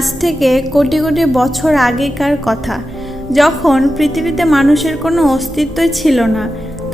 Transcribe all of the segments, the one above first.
আজ থেকে কোটি কোটি বছর আগেকার কথা। যখন পৃথিবীতে মানুষের কোনো অস্তিত্বই ছিল না,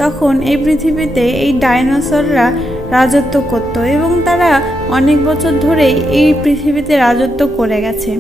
তখন এই পৃথিবীতে এই ডাইনোসররা রাজত্ব করত এবং তারা অনেক বছর ধরেই এই পৃথিবীতে রাজত্ব করে গেছে।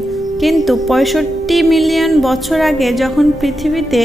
কিন্তু পঁয়ষট্টি মিলিয়ন বছর আগে যখন পৃথিবীতে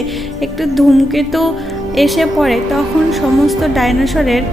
একটু ধূমকেতু এসে পড়ে, তখন সমস্ত ডাইনোসরের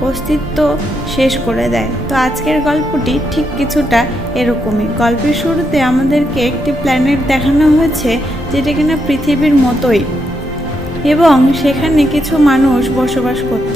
অস্তিত্ব শেষ করে দেয়। তো আজকের গল্পটি ঠিক কিছুটা এরকমই। গল্পের শুরুতে আমাদেরকে একটি প্ল্যানেট দেখানো হয়েছে যেটা কিনা পৃথিবীর মতোই এবং সেখানে কিছু মানুষ বসবাস করত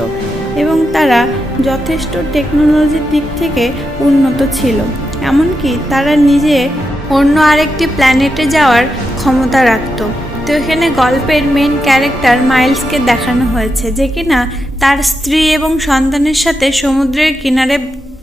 এবং তারা যথেষ্ট টেকনোলজির দিক থেকে উন্নত ছিল। এমনকি তারা নিজে অন্য আরেকটি প্ল্যানেটে যাওয়ার ক্ষমতা রাখত। তো এখানে গল্পের মেন ক্যারেক্টার মাইলসকে দেখানো হয়েছে যে কিনা তার স্ত্রী এবং সন্তানের সাথে সমুদ্রের কিনারে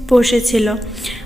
বসেছিল।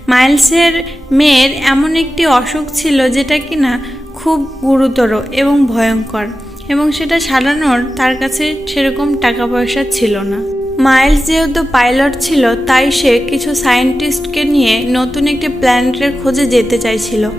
মাইলসের মেয়ের এমন একটি অসুখ ছিল যেটা কিনা খুব গুরুতর এবং ভয়ঙ্কর এবং সেটা সারানোর তার কাছে সেরকম টাকা পয়সা ছিল না। মাইলস যেহেতু পাইলট ছিল, তাই সে কিছু সায়েন্টিস্টকে নিয়ে নতুন একটি প্ল্যানেটের খোঁজে যেতে চাইছিল।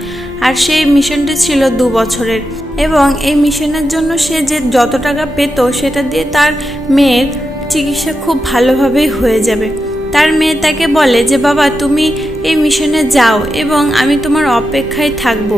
আর সেই মিশনটি ছিল দু বছরের। এবং এই মিশনের জন্য সে যে যত টাকা পেত, সেটা দিয়ে তার মেয়ের চিকিৎসা খুব ভালোভাবেই হয়ে যাবে। তার মেয়ে তাকে বলে যে, বাবা, তুমি এই মিশনে যাও এবং আমি তোমার অপেক্ষায় থাকব।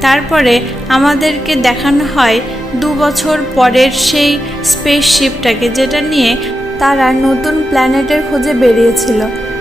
তারপরে আমাদেরকে দেখানো হয় দু বছর পরের সেই স্পেসশিপটাকে যেটা নিয়ে তারা নতুন প্ল্যানেটের খোঁজে বেরিয়েছিল।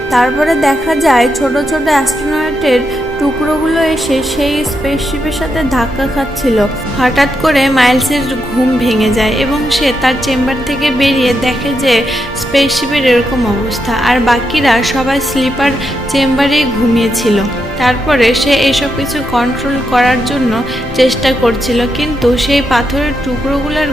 তারপরে দেখা যায়, ছোট ছোট অ্যাস্ট্রোনটের টুকরোগুলো এসে সেই স্পেসশিপের সাথে ধাক্কা খাচ্ছিল। হঠাৎ করে মাইলসের ঘুম ভেঙে যায় এবং সে তার চেম্বার থেকে বেরিয়ে দেখে যে স্পেসশিপের এরকম অবস্থা। আর বাকিরা সবাই স্লিপার চেম্বারেই ঘুমিয়েছিল। তারপরে সে এসব কিছু কন্ট্রোল করার জন্য চেষ্টা করছিল। কিন্তু সেই পাথরের টুকরোগুলোর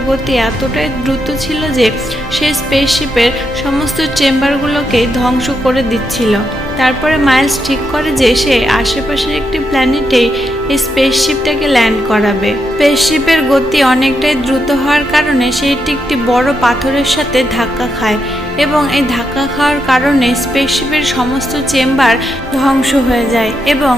গতি এতটাই দ্রুত ছিল যে সে স্পেসশিপের সমস্ত চেম্বারগুলোকে ধ্বংস করে দিচ্ছিল। তারপরে মাইলস ঠিক করে যে সে আশেপাশের একটি প্ল্যানেটেই এই স্পেসশিপটাকে ল্যান্ড করাবে। স্পেসশিপের গতি অনেকটাই দ্রুত হওয়ার কারণে সেটি একটি বড় পাথরের সাথে ধাক্কা খায়। এবং এই ধাক্কা খাওয়ার কারণে স্পেসশিপের সমস্ত চেম্বার ধ্বংস হয়ে যায় এবং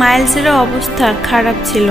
মাইলসেরও অবস্থা খারাপ ছিল।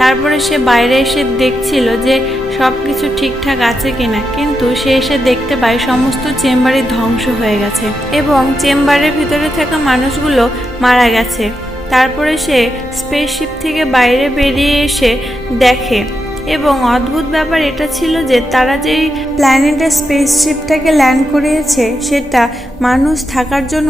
তারপরে সে বাইরে এসে দেখছিল যে সব কিছু ঠিকঠাক আছে কিনা, কিন্তু সে এসে দেখতে পায় সমস্ত চেম্বারই ধ্বংস হয়ে গেছে এবং চেম্বারের ভিতরে থাকা মানুষগুলো মারা গেছে। তারপরে সে স্পেসশিপ থেকে বাইরে বেরিয়ে এসে দেখে এবং অদ্ভুত ব্যাপার এটা ছিল যে তারা যেই প্ল্যানেটের স্পেসশিপটাকে ল্যান্ড করিয়েছে, সেটা মানুষ থাকার জন্য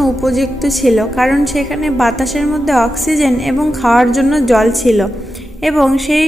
উপযুক্ত ছিল, কারণ সেখানে বাতাসের মধ্যে অক্সিজেন এবং খাওয়ার জন্য জল ছিল। এবং সেই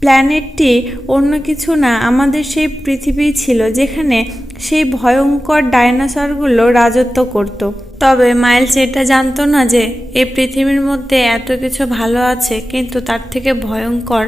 প্ল্যানেটটি অন্য কিছু না, আমাদের সেই পৃথিবী ছিল, যেখানে সেই ভয়ঙ্কর ডাইনোসরগুলো রাজত্ব করত। তবে মাইলস এটা জানতো না যে এই পৃথিবীর মধ্যে এত কিছু ভালো আছে, কিন্তু তার থেকে ভয়ঙ্কর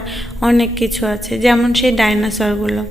অনেক কিছু আছে, যেমন সেই ডাইনোসরগুলো।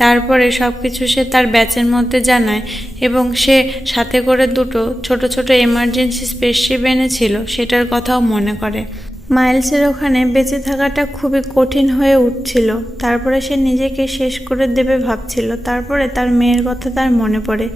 তারপরে সব কিছু সে তার ব্যাচের মধ্যে জানায় এবং সে সাথে করে দুটো ছোট ছোট এমার্জেন্সি স্পেসশিপ এনেছিল, সেটার কথাও মনে করে। মাইলসের ওখানে বেঁচে থাকাটা খুবই কঠিন হয়ে উঠছিল। তারপরে সে নিজেকে শেষ করে দেবে ভাবছিল। তারপরে তার মেয়ের কথা তার মনে পড়ে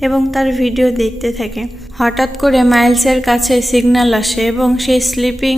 এবং তার ভিডিও দেখতে থাকে। হঠাৎ করে মাইলসের কাছে সিগন্যাল আসে এবং সেই স্লিপিং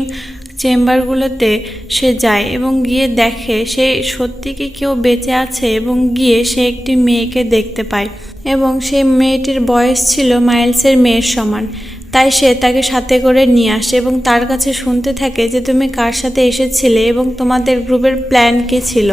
চেম্বারগুলোতে সে যায় এবং গিয়ে দেখে সে সত্যি কি কেউ বেঁচে আছে এবং গিয়ে সে একটি মেয়েকে দেখতে পায়। এবং সেই মেয়েটির বয়স ছিল মাইলসের মেয়ের সমান। তাই সে তাকে সাথে করে নিয়ে আসে এবং তার কাছে শুনতে থাকে যে তুমি কার সাথে এসেছিলে এবং তোমাদের গ্রুপের প্ল্যান কী ছিল।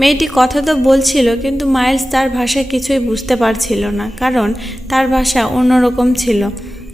মেয়েটি কথা তো বলছিল, কিন্তু মাইলস তার ভাষা কিছুই বুঝতে পারছিল না, কারণ তার ভাষা অন্যরকম ছিল।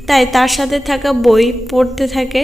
তাই তার সাথে থাকা বই পড়তে থাকে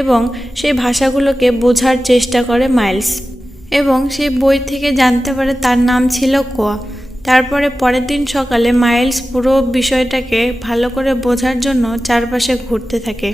এবং সেই ভাষাগুলোকে বোঝার চেষ্টা করে মাইলস। এবং সেই বই থেকে জানতে পারে তার নাম ছিল কোয়া। তারপরে পরের দিন সকালে মাইলস পুরো বিষয়টাকে ভালো করে বোঝার জন্য চারপাশে ঘুরতে থাকে।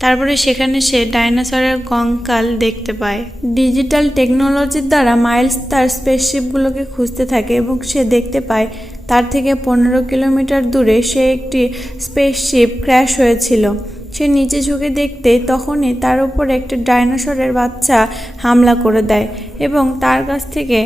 তারপরে সেখানে সে ডাইনোসরের কঙ্কাল দেখতে পায়। ডিজিটাল টেকনোলজির দ্বারা মাইলস তার স্পেসশিপগুলোকে খুঁজতে থাকে এবং সে দেখতে পায় তার থেকে পনেরো কিলোমিটার দূরে সে একটি স্পেসশিপ ক্র্যাশ হয়েছিল। সে নিচে ঝুঁকে দেখতে তখনই তার উপরে একটা ডাইনোসরের বাচ্চা হামলা করে দেয় এবং তার কাছ থেকে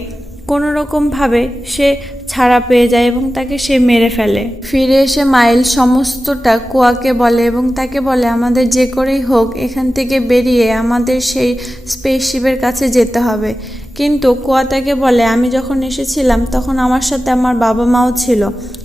কোনো রকমভাবে সে ছাড়া পেয়ে যায় এবং তাকে সে মেরে ফেলে। ফিরে এসে মাইল সমস্তটা কুয়াকে বলে এবং তাকে বলে, আমাদের যে করেই হোক, এখান থেকে বেরিয়ে আমাদের সেই স্পেসশিপের কাছে যেতে হবে। কিন্তু কুয়া তাকে বলে, আমি যখন এসেছিলাম, তখন আমার সাথে আমার বাবা মাও ছিল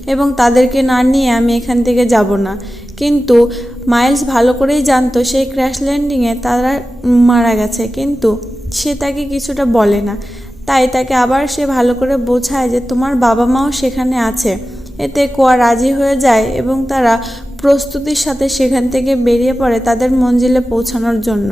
এবং তাদেরকে না নিয়ে আমি এখান থেকে যাব না। কিন্তু মাইলস ভালো করেই জানতো, সেই ক্র্যাশ ল্যান্ডিংয়ে তারা মারা গেছে। কিন্তু সে তাকে কিছুটা বলে না। তাই তাকে আবার সে ভালো করে বোঝায় যে তোমার বাবা মাও সেখানে আছে। এতে কোয়া রাজি হয়ে যায় এবং তারা প্রস্তুতির সাথে সেখান থেকে বেরিয়ে পড়ে তাদের মঞ্জিলে পৌঁছানোর জন্য।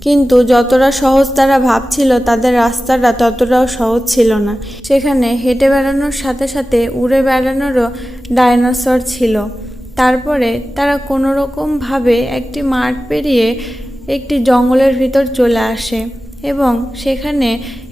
কিন্তু যতটা সহজ তারা ভাবছিল, তাদের রাস্তাটা ততটাও সহজ ছিল না। সেখানে হেঁটে বেড়ানোর সাথে সাথে উড়ে বেড়ানোরও ডাইনোসর ছিল। তারপরে তারা কোনোরকমভাবে একটি মাঠ পেরিয়ে একটি জঙ্গলের ভিতর চলে আসে। এবং সেখানে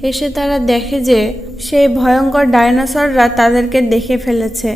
এসে তারা দেখে যে সেই ভয়ঙ্কর ডাইনোসররা তাদেরকে দেখে ফেলেছে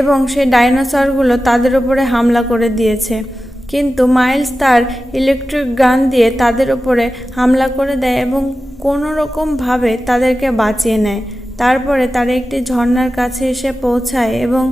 এবং সেই ডাইনোসরগুলো তাদের উপরে হামলা করে দিয়েছে। কিন্তু মাইলস তার ইলেকট্রিক গান দিয়ে তাদের উপরে হামলা করে দেয় এবং কোনো রকমভাবে তাদেরকে বাঁচিয়ে নেয়। তারপরে তারা একটি ঝর্ণার কাছে এসে পৌঁছায় এবং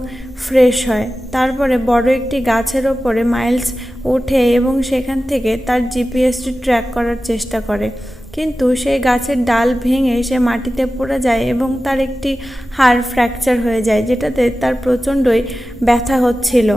ফ্রেশ হয়। তারপরে বড় একটি গাছের ওপরে মাইলস ওঠে এবং সেখান থেকে তার জিপিএসটি ট্র্যাক করার চেষ্টা করে। কিন্তু সেই গাছের ডাল ভেঙে সে মাটিতে পড়ে যায় এবং তার একটি হাড় ফ্র্যাকচার হয়ে যায়, যেটাতে তার প্রচণ্ডই ব্যথা হচ্ছিল।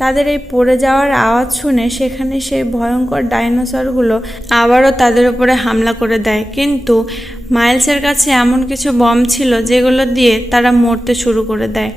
তাদের এই পড়ে যাওয়ার আওয়াজ শুনে সেখানে সেই ভয়ঙ্কর ডাইনোসরগুলো আবারও তাদের উপরে হামলা করে দেয়। কিন্তু মাইলসের কাছে এমন কিছু বম ছিল যেগুলো দিয়ে তারা মরতে শুরু করে দেয়।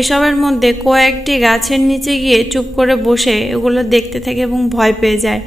এসবের মধ্যে কয়েকটি গাছের নিচে গিয়ে চুপ করে বসে এগুলো দেখতে থাকে এবং ভয় পেয়ে যায়।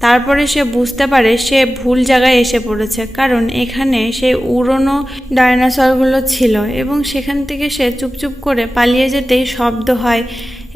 তারপরে সে বুঝতে পারে সে ভুল জায়গায় এসে পড়েছে, কারণ এখানে সে উড়নো ডাইনোসরগুলো ছিল এবং সেখান থেকে সে চুপচুপ করে পালিয়ে যেতেই শব্দ হয়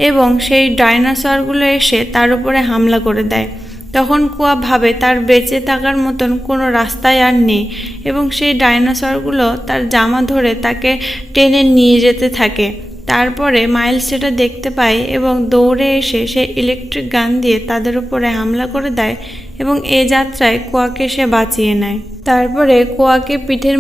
এবং সেই ডাইনোসরগুলো এসে তার উপরে হামলা করে দেয়। তখন কুয়া ভাবে তার বেঁচে থাকার মতন কোনো রাস্তায় আর নেই এবং সেই ডাইনোসরগুলো তার জামা ধরে তাকে টেনে নিয়ে যেতে থাকে। তারপরে মাইলস সেটা দেখতে পায় এবং দৌড়ে এসে সে ইলেকট্রিক গান দিয়ে তাদের উপরে হামলা করে দেয় এবং এ যাত্রায় কোয়াকে সে বাঁচিয়ে নেয়। তারপরে কোয়াকে পিঠের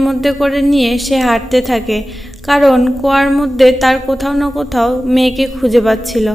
মধ্যে করে নিয়ে সে হাঁটতে থাকে, কারণ কোয়ার মধ্যে তার কোথাও না কোথাও মেয়েকে খুঁজে পাচ্ছিল,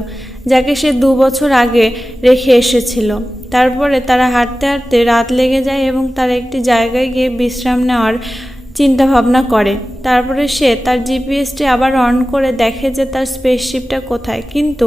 যাকে সে দু বছর আগে রেখে এসেছিল। তারপরে তারা হাঁটতে হাঁটতে রাত লেগে যায় এবং তারা একটি জায়গায় গিয়ে বিশ্রাম নেওয়ার চিন্তা ভাবনা করে। তারপরে সে তার জিপিএসটি আবার অন করে দেখে যে তার স্পেসশিপটা কোথায়। কিন্তু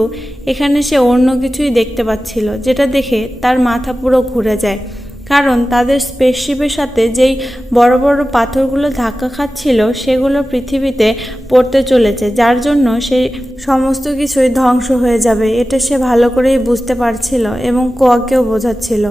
এখানে সে অন্য কিছুই দেখতে পাচ্ছিল, যেটা দেখে তার মাথা পুরো ঘুরে যায়। কারণ তাদের স্পেসশিপের সাথে যেই বড় বড় পাথরগুলো ধাক্কা খাচ্ছিল, সেগুলো পৃথিবীতে পড়তে চলেছে, যার জন্য সেই সমস্ত কিছুই ধ্বংস হয়ে যাবে। এটা সে ভালো করেই বুঝতে পারছিল এবং কোয়াকেও বোঝাচ্ছিল।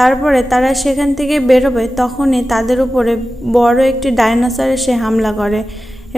তারপরে তারা সেখান থেকে বেরোবে তখনই তাদের উপরে বড় একটি ডাইনোসর এসে হামলা করে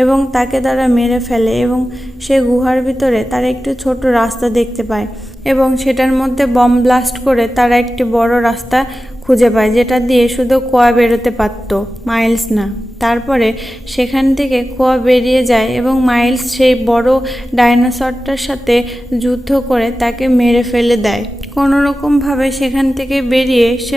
এবং তাকে তারা মেরে ফেলে এবং সে গুহার ভিতরে তারা একটি ছোট রাস্তা দেখতে পায় এবং সেটার মধ্যে বম ব্লাস্ট করে তারা একটি বড় রাস্তা খুঁজে পায় যেটা দিয়ে শুধু কোয়া বেরোতে পারত, মাইলস না। তারপরে সেখান থেকে কোয়া বেরিয়ে যায় এবং মাইলস সেই বড় ডাইনোসরটার সাথে যুদ্ধ করে তাকে মেরে ফেলে দেয়। কোনো রকমভাবে সেখান থেকে বেরিয়ে সে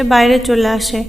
বাইরে চলে আসে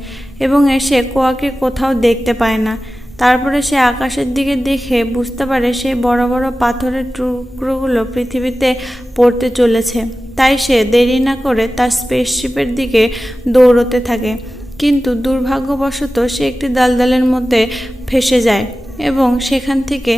এবং এসে কোয়াকে কোথাও দেখতে পায় না। তারপরে সে আকাশের দিকে দেখে বুঝতে পারে সে বড় বড় পাথরের টুকরোগুলো পৃথিবীতে পড়তে চলেছে। তাই সে দেরি না করে তার স্পেসশিপের দিকে দৌড়তে থাকে। কিন্তু দুর্ভাগ্যবশত সে একটি দালদালের মধ্যে ফেসে যায় এবং সেখান থেকে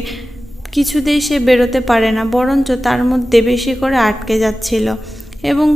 কিছুতেই সে বেরোতে পারে না, বরঞ্চ তার মধ্যে বেশি করে আটকে যাচ্ছিল। এবং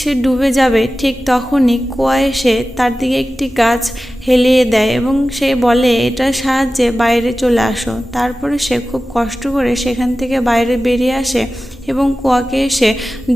সে ডুবে যাবে, ঠিক তখনই কুয়া এসে তার দিকে একটি গাছ হেলিয়ে দেয় এবং সে বলে, এটার সাহায্যে বাইরে চলে আসো। তারপরে সে খুব কষ্ট করে সেখান থেকে বাইরে বেরিয়ে আসে এবং কুয়াকে এসে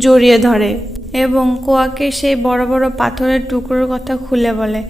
জড়িয়ে ধরে এবং কুয়াকে সেই বড় বড় পাথরের টুকরোর কথা খুলে বলে।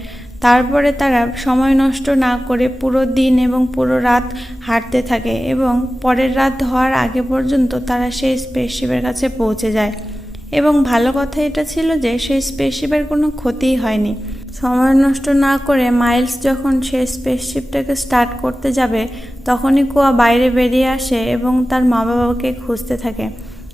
তারপরে তারা সময় নষ্ট না করে পুরো দিন এবং পুরো রাত হাঁটতে থাকে এবং পরের রাত হওয়ার আগে পর্যন্ত তারা সেই স্পেসশিপের কাছে পৌঁছে যায়। এবং ভালো কথা এটা ছিল যে সেই স্পেসশিপের কোনো ক্ষতিই হয়নি। সময় নষ্ট না করে মাইলস যখন সেই স্পেসশিপটাকে স্টার্ট করতে যাবে, তখনই কুয়া বাইরে বেরিয়ে আসে এবং তার মা বাবাকে খুঁজতে থাকে।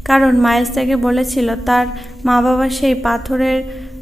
কারণ মাইলস তাকে বলেছিল তার মা বাবা সেই পাথরের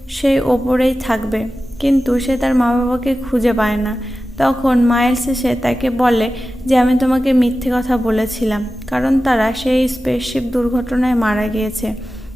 সেই ওপরেই থাকবে, কিন্তু সে তার মা বাবাকে খুঁজে পায় না। তখন মাইলস এসে তাকে বলে যে, আমি তোমাকে মিথ্যে কথা বলেছিলাম। কারণ তারা সেই স্পেসশিপ দুর্ঘটনায় মারা গিয়েছে।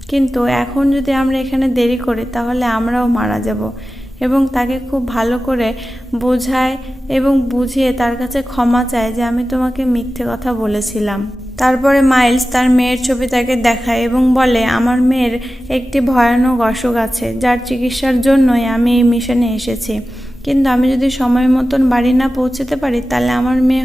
কিন্তু এখন যদি আমরা এখানে দেরি করি, তাহলে আমরাও মারা যাব। এবং তাকে খুব ভালো করে বোঝায় এবং বুঝিয়ে তার কাছে ক্ষমা চায় যে আমি তোমাকে মিথ্যে কথা বলেছিলাম। তারপরে মাইলস তার মেয়ের ছবি তাকে দেখায় এবং বলে, আমার মেয়ের একটি ভয়ানক অসুখ আছে, যার চিকিৎসার জন্যই আমি এই মিশনে এসেছি। কিন্তু আমি যদি সময় মতন বাড়ি না পৌঁছতে পারি, তাহলে আমার মেয়ে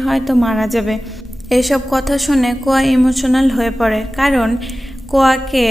হয়তো মারা যাবে। এসব কথা শুনে কোয়া ইমোশনাল হয়ে পড়ে, কারণ কোয়াকে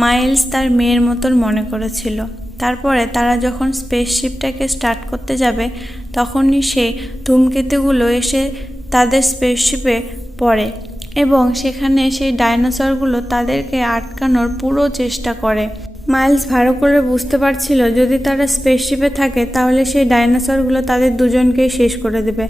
মাইলস তার মেয়ের মতন মনে করেছিল। তারপরে তারা যখন স্পেসশিপটাকে স্টার্ট করতে যাবে, তখনই সে ধূমকেতুগুলো এসে তাদের স্পেসশিপে পড়ে এবং সেখানে সেই ডাইনোসরগুলো তাদেরকে আটকানোর পুরো চেষ্টা করে। মাইলস ভালো করে বুঝতে পারছিল, যদি তারা স্পেসশিপে থাকে, তাহলে সেই ডাইনোসরগুলো তাদের দুজনকেই শেষ করে দেবে।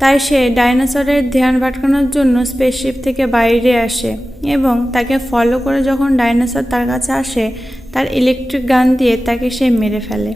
তাই সে ডাইনোসরের ধ্যান ভাটকানোর জন্য স্পেসশিপ থেকে বাইরে আসে এবং তাকে ফলো করে যখন ডাইনোসর তার কাছে আসে, তার ইলেকট্রিক গান দিয়ে তাকে সে মেরে ফেলে।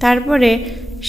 তারপরে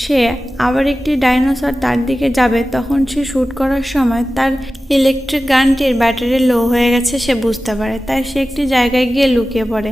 সে আবার একটি ডাইনোসর তার দিকে যাবে, তখন সে শ্যুট করার সময় তার ইলেকট্রিক গানটির ব্যাটারি লো হয়ে গেছে সে বুঝতে পারে। তাই সে একটি জায়গায় গিয়ে লুকিয়ে পড়ে।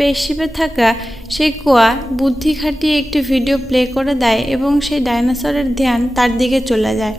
স্পেসশিপে থাকা সেই কোয়া বুদ্ধি খাটিয়ে একটি ভিডিও প্লে করে দেয় এবং সেই ডাইনোসরের ধ্যান তার দিকে চলে যায়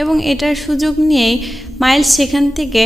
এবং এটার সুযোগ নিয়েই মাইলস সেখান থেকে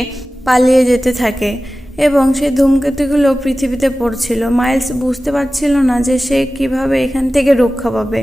পালিয়ে যেতে থাকে এবং সেই ধূমকেতুগুলো পৃথিবীতে পড়ছিল। মাইলস বুঝতে পারছিল না যে সে কীভাবে এখান থেকে রক্ষা পাবে।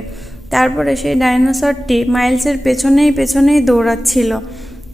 তারপরে সেই ডাইনোসরটি মাইলসের পেছনেই পেছনেই দৌড়াচ্ছিল।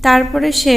তারপরে সে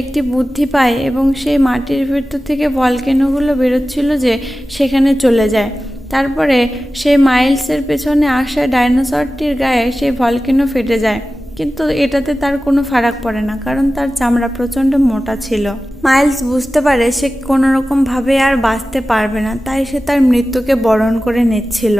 একটি বুদ্ধি পায় এবং সেই মাটির ভিতর থেকে ভলকেনোগুলো বেরোচ্ছিল যে সেখানে চলে যায়। তারপরে সেই মাইলসের পেছনে আসা ডাইনোসরটির গায়ে সেই ভলকেনো ফেটে যায়। কিন্তু এটাতে তার কোনো ফারাক পড়ে না, কারণ তার চামড়া প্রচণ্ড মোটা ছিল। মাইলস বুঝতে পারে সে কোনো রকমভাবে আর বাঁচতে পারবে না, তাই সে তার মৃত্যুকে বরণ করে নিচ্ছিল।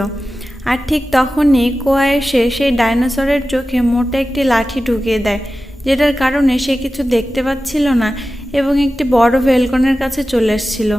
আর ঠিক তখনই কোয়া এসে সেই ডাইনোসরের চোখে মোটা একটি লাঠি ঢুকিয়ে দেয়। যেটার কারণে সে কিছু দেখতে পাচ্ছিল না এবং একটি বড় ভেলকনের কাছে চলে এসেছিল।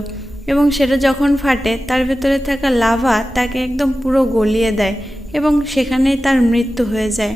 এবং সেটা যখন ফাটে, তার ভেতরে থাকা লাভা তাকে একদম পুরো গলিয়ে দেয় এবং সেখানেই তার মৃত্যু হয়ে যায়।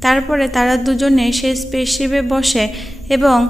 তারপরে তারা দুজনে সেই স্পেসশিপে বসে এবং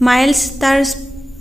মাইলস তার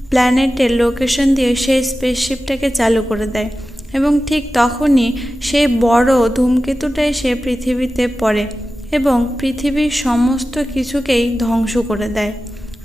প্ল্যানেটের লোকেশন দিয়ে সেই স্পেসশিপটাকে চালু করে দেয়। এবং ঠিক তখনই সেই বড় ধূমকেতুটা এসে পৃথিবীতে পড়ে। এবং পৃথিবীর সমস্ত কিছুকেই ধ্বংস করে দেয়।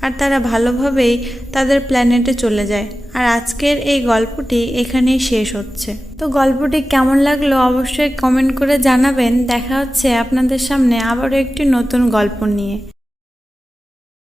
আর তারা ভালোভাবেই তাদের প্ল্যানেটে চলে যায়। আর আজকের এই গল্পটি এখানেই শেষ হচ্ছে। তো গল্পটি কেমন লাগল অবশ্যই কমেন্ট করে জানাবেন। দেখা হচ্ছে আপনাদের সামনে আবারও একটি নতুন গল্প নিয়ে।